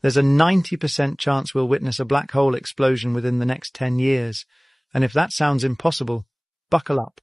There's a 90% chance we'll witness a black hole explosion within the next 10 years, and if that sounds impossible, buckle up.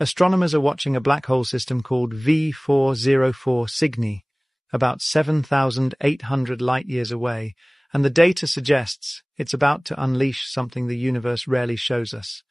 Astronomers are watching a black hole system called V404 Cygni, about 7,800 light years away, and the data suggests it's about to unleash something the universe rarely shows us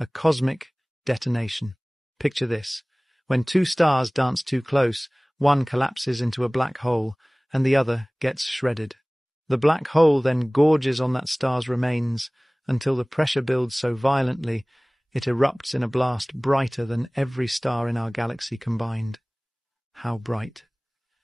a cosmic detonation. Picture this. When two stars dance too close, one collapses into a black hole and the other gets shredded. The black hole then gorges on that star's remains until the pressure builds so violently it erupts in a blast brighter than every star in our galaxy combined. How bright!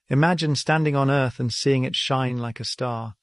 Imagine standing on Earth and seeing it shine like a star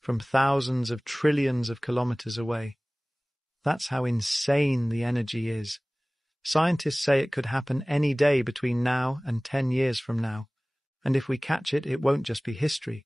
from thousands of trillions of kilometers away. That's how insane the energy is. Scientists say it could happen any day between now and 10 years from now. And if we catch it, it won't just be history.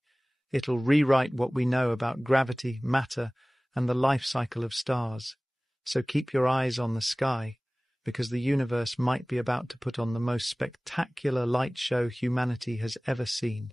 It'll rewrite what we know about gravity, matter, and the life cycle of stars. So keep your eyes on the sky, because the universe might be about to put on the most spectacular light show humanity has ever seen.